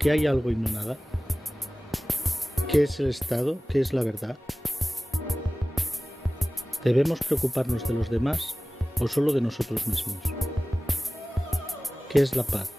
¿Por qué hay algo y no nada? ¿Qué es el Estado? ¿Qué es la verdad? ¿Debemos preocuparnos de los demás o solo de nosotros mismos? ¿Qué es la paz?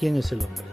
¿Quién es el hombre?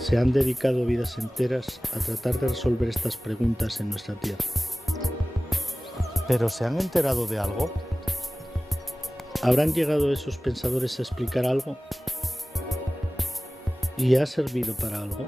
Se han dedicado vidas enteras a tratar de resolver estas preguntas en nuestra tierra. ¿Pero se han enterado de algo? ¿Habrán llegado esos pensadores a explicar algo? ¿Y ha servido para algo?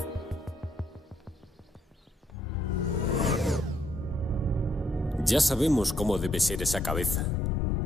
Ya sabemos cómo debe ser esa cabeza,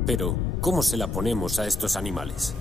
pero ¿cómo se la ponemos a estos animales?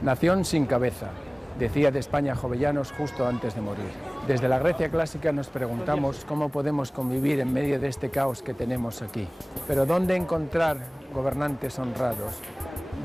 Nación sin cabeza, decía de España Jovellanos justo antes de morir. Desde la Grecia clásica nos preguntamos cómo podemos convivir en medio de este caos que tenemos aquí. Pero ¿dónde encontrar gobernantes honrados?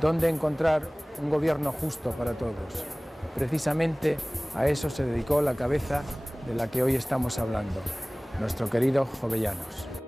¿Dónde encontrar un gobierno justo para todos? Precisamente a eso se dedicó la cabeza de la que hoy estamos hablando, nuestro querido Jovellanos.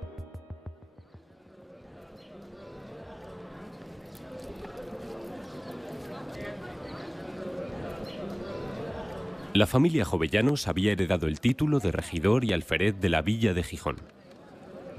La familia Jovellanos había heredado el título de regidor y alférez de la villa de Gijón.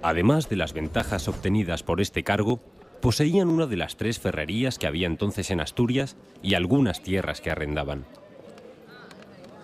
Además de las ventajas obtenidas por este cargo, poseían una de las tres ferrerías que había entonces en Asturias y algunas tierras que arrendaban.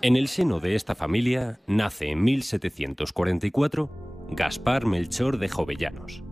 En el seno de esta familia nace en 1744 Gaspar Melchor de Jovellanos.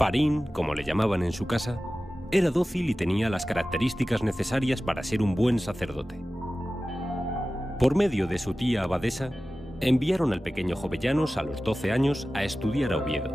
Parín, como le llamaban en su casa, era dócil y tenía las características necesarias para ser un buen sacerdote. Por medio de su tía abadesa, enviaron al pequeño Jovellanos a los 12 años a estudiar a Oviedo.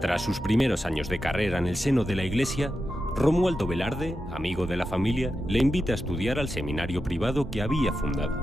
Tras sus primeros años de carrera en el seno de la iglesia, Romualdo Velarde, amigo de la familia, le invita a estudiar al seminario privado que había fundado.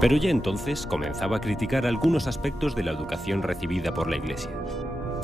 Pero ya entonces comenzaba a criticar algunos aspectos de la educación recibida por la iglesia.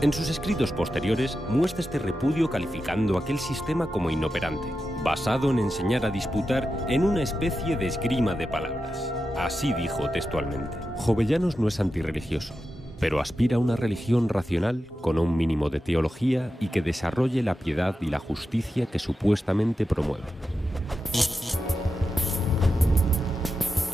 En sus escritos posteriores muestra este repudio calificando aquel sistema como inoperante, basado en enseñar a disputar en una especie de esgrima de palabras. Así dijo textualmente. Jovellanos no es antirreligioso, pero aspira a una religión racional con un mínimo de teología y que desarrolle la piedad y la justicia que supuestamente promueve.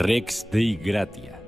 Rex Dei Gratia.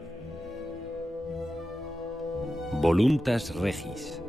Voluntas Regis.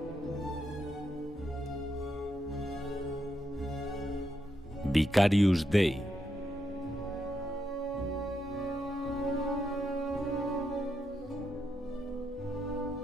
Vicarius Dei.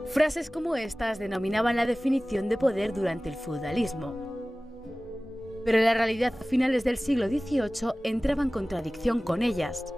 Frases como estas denominaban la definición de poder durante el feudalismo. Pero la realidad a finales del siglo XVIII entraba en contradicción con ellas.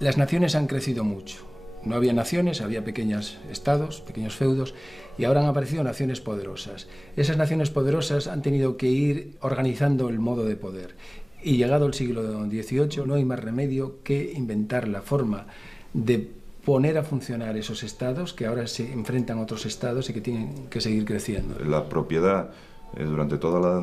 Las naciones han crecido mucho. No había naciones, había pequeños estados, pequeños feudos, y ahora han aparecido naciones poderosas. Esas naciones poderosas han tenido que ir organizando el modo de poder. Y llegado el siglo XVIII no hay más remedio que inventar la forma de poner a funcionar esos estados que ahora se enfrentan a otros estados y que tienen que seguir creciendo. La propiedad durante toda la Edad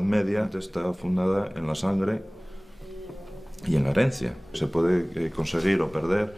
Media está fundada en la sangre y en la herencia. Se puede eh, conseguir o perder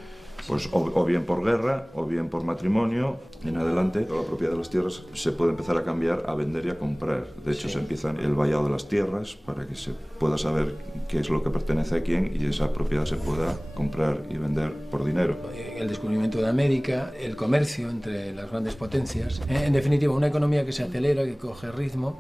pues o, o, bien por guerra o bien por matrimonio. En adelante, la propiedad de las tierras se puede empezar a cambiar a vender y a comprar. De hecho, sí. se empieza el vallado de las tierras para que se pueda saber qué es lo que pertenece a quién y esa propiedad se pueda comprar y vender por dinero. El descubrimiento de América, el comercio entre las grandes potencias, en definitiva, una economía que se acelera, que coge ritmo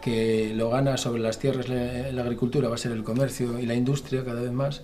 que lo gana sobre las tierras la, agricultura va a ser el comercio y la industria cada vez más.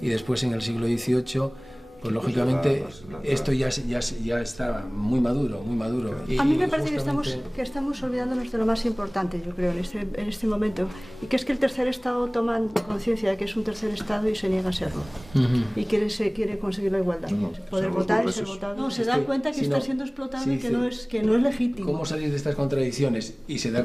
Y después en el siglo XVIII pues lógicamente esto ya, ya, ya está muy maduro, muy maduro. Y, a mí me parece justamente... que, estamos, que estamos olvidándonos de lo más importante, yo creo, en este, en este momento, y que es que el tercer Estado toma conciencia de que es un tercer Estado y se niega a serlo. Uh -huh. Y quiere, se, quiere conseguir la igualdad, no, poder votar y ser votado. No, se da que, cuenta que si está no, siendo explotado sí, y que no, es, que no es legítimo. ¿Cómo salir de estas contradicciones? Y se da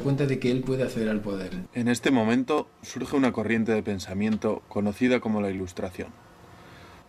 cuenta de que él puede acceder al poder. En este momento surge una corriente de pensamiento conocida como la Ilustración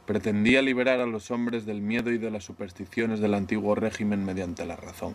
pretendía liberar a los hombres del miedo y de las supersticiones del antiguo régimen mediante la razón.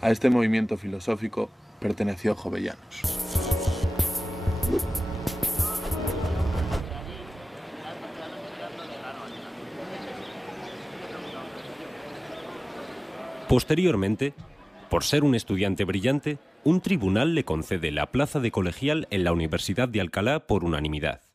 A este movimiento filosófico perteneció Jovellanos. Posteriormente, por ser un estudiante brillante, un tribunal le concede la plaza de colegial en la Universidad de Alcalá por unanimidad.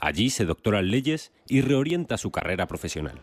Allí se doctora en leyes y reorienta su carrera profesional.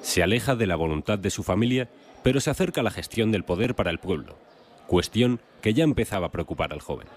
Se aleja de la voluntad de su familia, pero se acerca a la gestión del poder para el pueblo, cuestión que ya empezaba a preocupar al joven.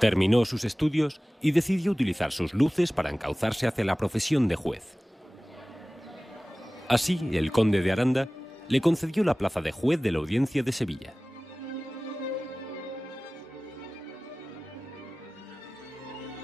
Terminó sus estudios y decidió utilizar sus luces para encauzarse hacia la profesión de juez. Así, el conde de Aranda le concedió la plaza de juez de la audiencia de Sevilla.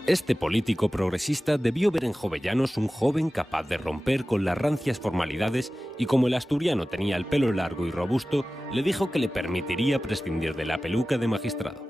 Este político progresista debió ver en Jovellanos un joven capaz de romper con las rancias formalidades y como el asturiano tenía el pelo largo y robusto, le dijo que le permitiría prescindir de la peluca de magistrado.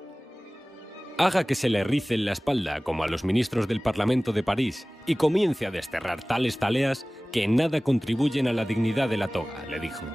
Haga que se le rice en la espalda como a los ministros del Parlamento de París y comience a desterrar tales taleas que en nada contribuyen a la dignidad de la toga, le dijo.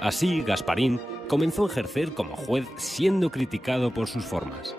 Así, Gasparín comenzó a ejercer como juez siendo criticado por sus formas.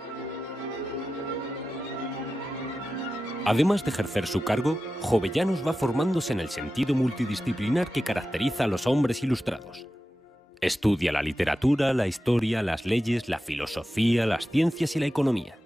Además de ejercer su cargo, Jovellanos va formándose en el sentido multidisciplinar que caracteriza a los hombres ilustrados. Estudia la literatura, la historia, las leyes, la filosofía, las ciencias y la economía.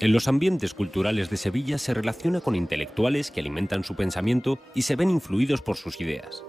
En los ambientes culturales de Sevilla se relaciona con intelectuales que alimentan su pensamiento y se ven influidos por sus ideas.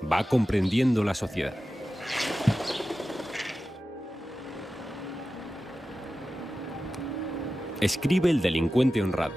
Va comprendiendo la sociedad. Escribe El delincuente honrado,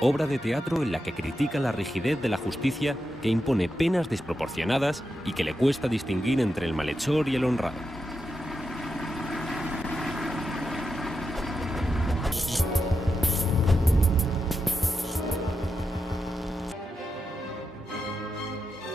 obra de teatro en la que critica la rigidez de la justicia que impone penas desproporcionadas y que le cuesta distinguir entre el malhechor y el honrado.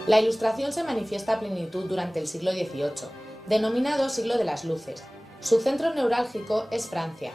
La Ilustración se manifiesta a plenitud durante el siglo XVIII, denominado siglo de las luces. Su centro neurálgico es Francia,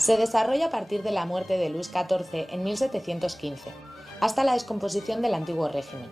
se desarrolla a partir de la muerte de Luis XIV en 1715, hasta la descomposición del antiguo régimen,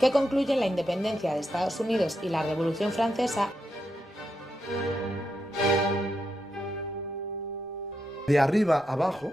que concluye en la independencia de Estados Unidos y la Revolución Francesa. De arriba abajo,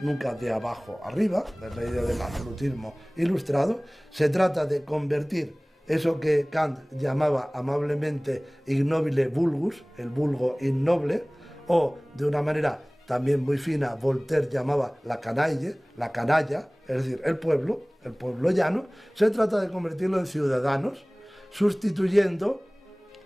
nunca de abajo arriba, es la idea del absolutismo ilustrado, se trata de convertir eso que Kant llamaba amablemente ignobile vulgus, el vulgo innoble, o de una manera también muy fina, Voltaire llamaba la canaille, la canalla, es decir, el pueblo, el pueblo llano, se trata de convertirlo en ciudadanos, sustituyendo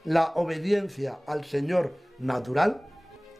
la obediencia al señor natural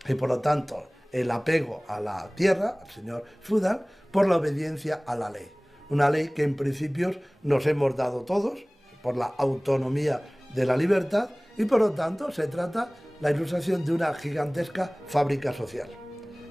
y por lo tanto el apego a la tierra, al señor feudal, por la obediencia a la ley. Una ley que en principios nos hemos dado todos por la autonomía de la libertad y por lo tanto se trata la ilustración de una gigantesca fábrica social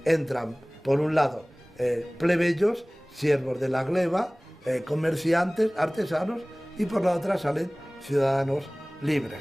entran, por un lado, eh, plebeyos, siervos de la gleba, eh, comerciantes, artesanos, y por la otra salen ciudadanos libres.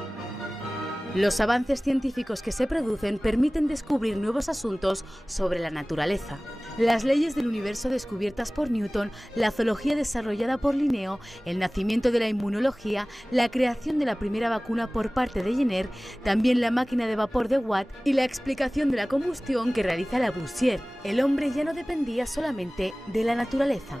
Los avances científicos que se producen permiten descubrir nuevos asuntos sobre la naturaleza. Las leyes del universo descubiertas por Newton, la zoología desarrollada por Linneo, el nacimiento de la inmunología, la creación de la primera vacuna por parte de Jenner, también la máquina de vapor de Watt y la explicación de la combustión que realiza Lavoisier. El hombre ya no dependía solamente de la naturaleza.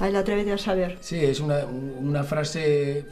Ahí la atrévete a saber. Sí, es una, una frase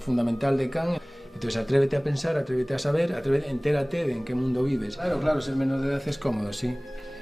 fundamental de Kant. Entonces, atrévete a pensar, atrévete a saber, atrévete, entérate de en qué mundo vives. Claro, claro, ser menor de edad es cómodo, sí.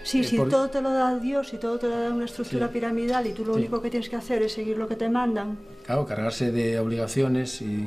Sí, si todo te lo da Dios y todo te lo da una estructura piramidal y tú lo único que tienes que hacer es seguir lo que te mandan. Claro, cargarse de obligaciones y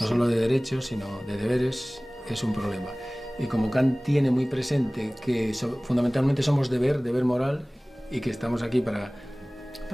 no solo de derechos, sino de deberes, es un problema. Y como Kant tiene muy presente que fundamentalmente somos deber, deber moral, y que estamos aquí para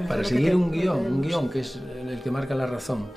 para seguir un guion, un guion que es el que marca la razón.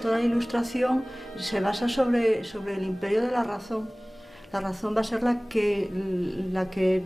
Toda, ilustración se basa sobre, sobre el imperio de la razón. La razón va a ser la que, la que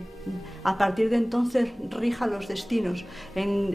a partir de entonces rija los destinos,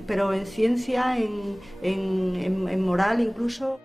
pero en ciencia, en, en, en moral incluso.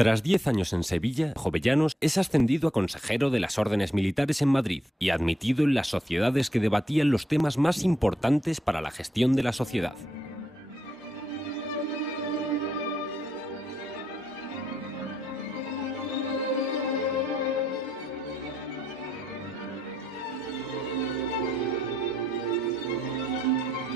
Tras diez años en Sevilla, Jovellanos es ascendido a consejero de las órdenes militares en Madrid y admitido en las sociedades que debatían los temas más importantes para la gestión de la sociedad.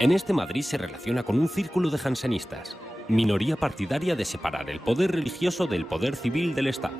En este Madrid se relaciona con un círculo de jansenistas, minoría partidaria de separar el poder religioso del poder civil del Estado.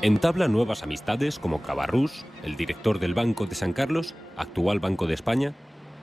Entabla nuevas amistades como Cabarrús, el director del Banco de San Carlos, actual Banco de España,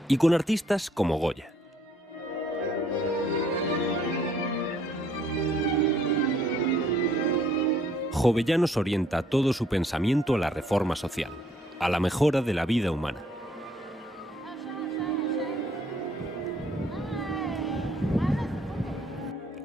y con artistas como Goya. Jovellanos orienta todo su pensamiento a la reforma social a la mejora de la vida humana.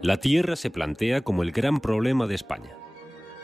La tierra se plantea como el gran problema de España.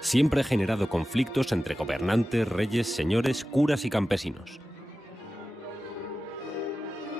Siempre ha generado conflictos entre gobernantes, reyes, señores, curas y campesinos.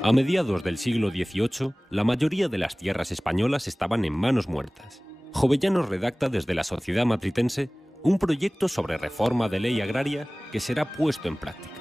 A mediados del siglo XVIII, la mayoría de las tierras españolas estaban en manos muertas. Jovellanos redacta desde la sociedad matritense un proyecto sobre reforma de ley agraria que será puesto en práctica.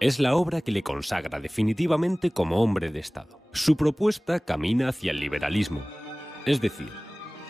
Es la obra que le consagra definitivamente como hombre de Estado. Su propuesta camina hacia el liberalismo, es decir,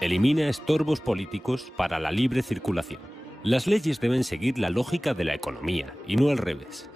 elimina estorbos políticos para la libre circulación. Las leyes deben seguir la lógica de la economía y no al revés.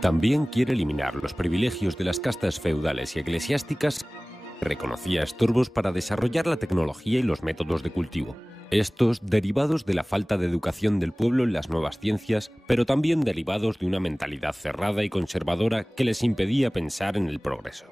También quiere eliminar los privilegios de las castas feudales y eclesiásticas Reconocía estorbos para desarrollar la tecnología y los métodos de cultivo. Estos derivados de la falta de educación del pueblo en las nuevas ciencias, pero también derivados de una mentalidad cerrada y conservadora que les impedía pensar en el progreso.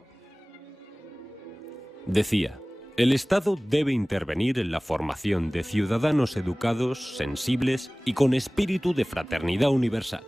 Decía, el Estado debe intervenir en la formación de ciudadanos educados, sensibles y con espíritu de fraternidad universal.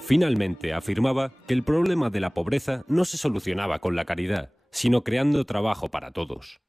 Finalmente afirmaba que el problema de la pobreza no se solucionaba con la caridad, sino creando trabajo para todos.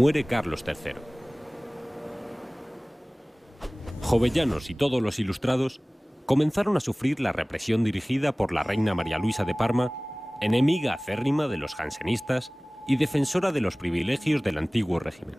Muere Carlos III. Jovellanos y todos los ilustrados comenzaron a sufrir la represión dirigida por la reina María Luisa de Parma, enemiga acérrima de los jansenistas y defensora de los privilegios del antiguo régimen.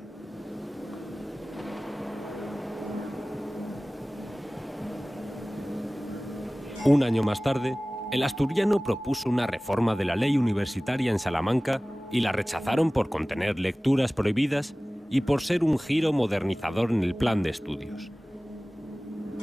Un año más tarde, el asturiano propuso una reforma de la ley universitaria en Salamanca y la rechazaron por contener lecturas prohibidas y por ser un giro modernizador en el plan de estudios.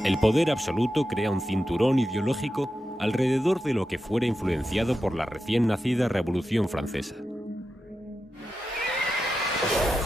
El poder absoluto crea un cinturón ideológico alrededor de lo que fuera influenciado por la recién nacida Revolución Francesa.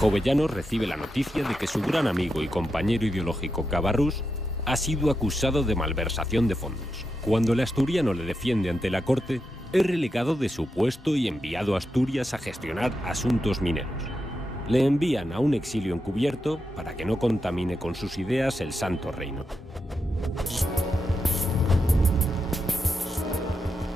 Jovellanos recibe la noticia de que su gran amigo y compañero ideológico Cabarrús ha sido acusado de malversación de fondos. Cuando el asturiano le defiende ante la corte, es relegado de su puesto y enviado a Asturias a gestionar asuntos mineros. Le envían a un exilio encubierto para que no contamine con sus ideas el Santo Reino.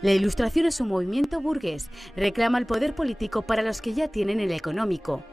La ilustración es un movimiento burgués, reclama el poder político para los que ya tienen el económico.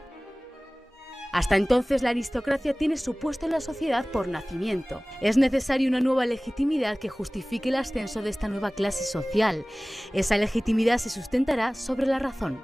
Hasta entonces la aristocracia tiene su puesto en la sociedad por nacimiento. Es necesaria una nueva legitimidad que justifique el ascenso de esta nueva clase social. Esa legitimidad se sustentará sobre la razón.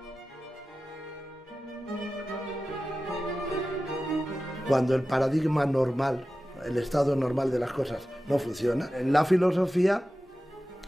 Cuando el paradigma normal, el estado normal de las cosas no funciona, en la filosofía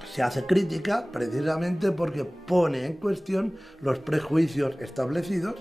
se hace crítica precisamente porque pone en cuestión los prejuicios establecidos,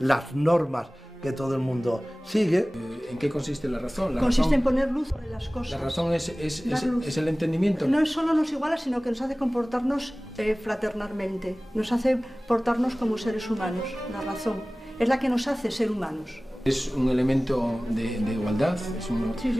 las normas que todo el mundo sigue. Eh, ¿En qué consiste la razón? consiste en poner luz en las cosas. La razón es, es, es, el entendimiento. No es solo nos iguala, sino que nos hace comportarnos eh, fraternalmente, nos hace portarnos como seres humanos. La razón es la que nos hace ser humanos. Es un elemento de, igualdad,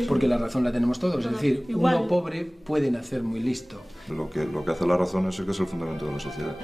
porque la razón la tenemos todos. Es decir, uno pobre puede nacer muy listo. Lo que, lo que hace la razón es que es el fundamento de la sociedad.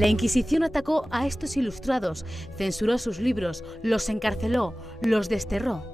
La Inquisición atacó a estos ilustrados, censuró sus libros, los encarceló, los desterró.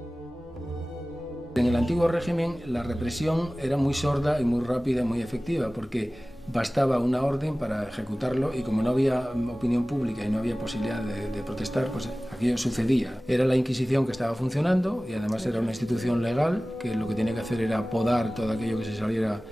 En el antiguo régimen la represión era muy sorda y muy rápida y muy efectiva porque bastaba una orden para ejecutarlo y como no había opinión pública y no había posibilidad de, protestar, pues aquello sucedía. Era la Inquisición que estaba funcionando y además era una institución legal que lo que tenía que hacer era podar todo aquello que se saliera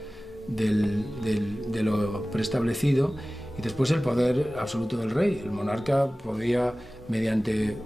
de lo preestablecido y después el poder absoluto del rey. El monarca podía, mediante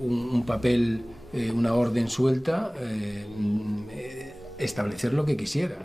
un, papel, eh, una orden suelta, eh, establecer lo que quisiera.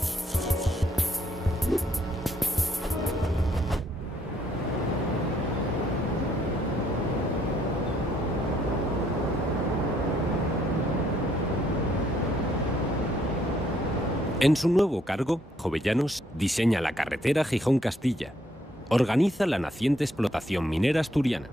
En su nuevo cargo, Jovellanos diseña la carretera Gijón-Castilla, organiza la naciente explotación minera asturiana,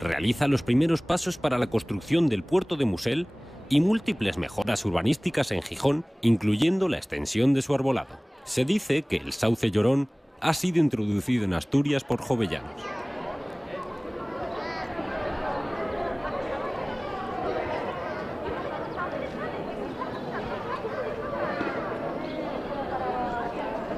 realiza los primeros pasos para la construcción del puerto de Musel y múltiples mejoras urbanísticas en Gijón, incluyendo la extensión de su arbolado. Se dice que el sauce llorón ha sido introducido en Asturias por jovellanos.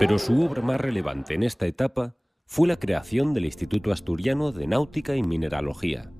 Pero su obra más relevante en esta etapa fue la creación del Instituto Asturiano de Náutica y Mineralogía.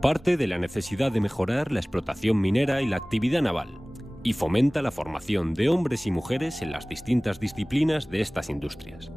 Parte de la necesidad de mejorar la explotación minera y la actividad naval, y fomenta la formación de hombres y mujeres en las distintas disciplinas de estas industrias.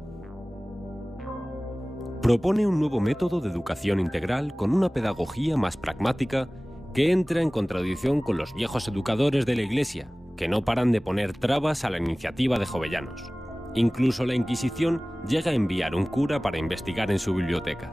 Propone un nuevo método de educación integral con una pedagogía más pragmática que entra en contradicción con los viejos educadores de la Iglesia, que no paran de poner trabas a la iniciativa de Jovellanos. Incluso la Inquisición llega a enviar un cura para investigar en su biblioteca.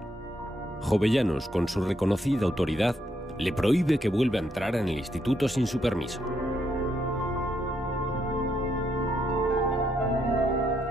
Jovellanos, con su reconocida autoridad, le prohíbe que vuelva a entrar en el instituto sin su permiso.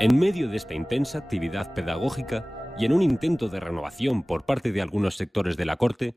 En medio de esta intensa actividad pedagógica y en un intento de renovación por parte de algunos sectores de la corte,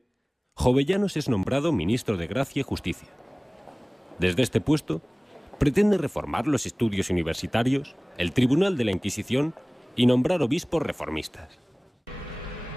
Jovellanos es nombrado ministro de Gracia y Justicia. Desde este puesto, pretende reformar los estudios universitarios, el Tribunal de la Inquisición y nombrar obispos reformistas.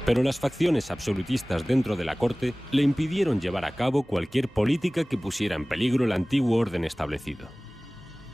Pero las facciones absolutistas dentro de la corte le impidieron llevar a cabo cualquier política que pusiera en peligro el antiguo orden establecido.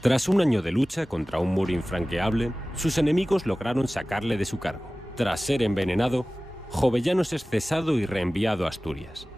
Tras un año de lucha contra un muro infranqueable, sus enemigos lograron sacarle de su cargo. Tras ser envenenado, Jovellanos es cesado y reenviado a Asturias.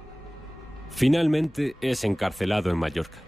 Finalmente es encarcelado en Mallorca.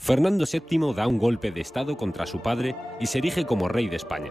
Fernando VII da un golpe de Estado contra su padre y se erige como rey de España.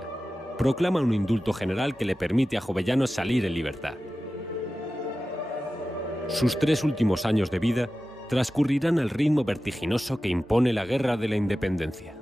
Proclama un indulto general que le permite a Jovellanos salir en libertad. Sus tres últimos años de vida transcurrirán al ritmo vertiginoso que impone la Guerra de la Independencia.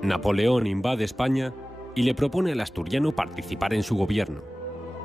Napoleón invade España y le propone al asturiano participar en su gobierno.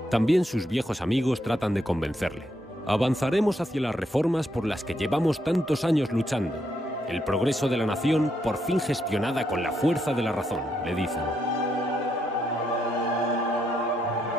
También sus viejos amigos tratan de convencerle. Avanzaremos hacia las reformas por las que llevamos tantos años luchando, el progreso de la nación por fin gestionada con la fuerza de la razón, le dicen.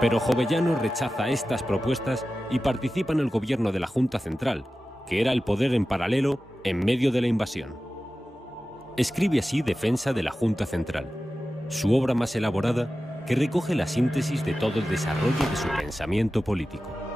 Pero Jovellano rechaza estas propuestas y participa en el gobierno de la Junta Central, que era el poder en paralelo en medio de la invasión. Escribe así Defensa de la Junta Central, su obra más elaborada que recoge la síntesis de todo el desarrollo de su pensamiento político.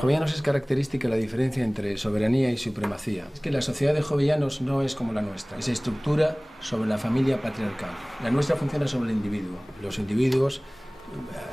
Jovellanos es característica la diferencia entre soberanía y supremacía. Es que la sociedad de Jovellanos no es como la nuestra. Se estructura sobre la familia patriarcal. La nuestra funciona sobre el individuo. Los individuos,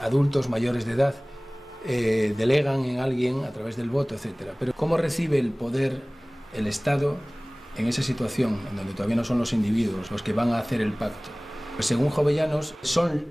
adultos mayores de edad, eh, delegan en alguien a través del voto, etc. Pero ¿cómo recibe el poder el Estado en esa situación en donde todavía no son los individuos los que van a hacer el pacto? Pues según Jovellanos, son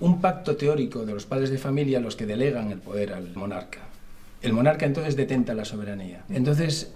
un pacto teórico de los padres de familia los que delegan el poder al monarca. El monarca entonces detenta la soberanía. Entonces,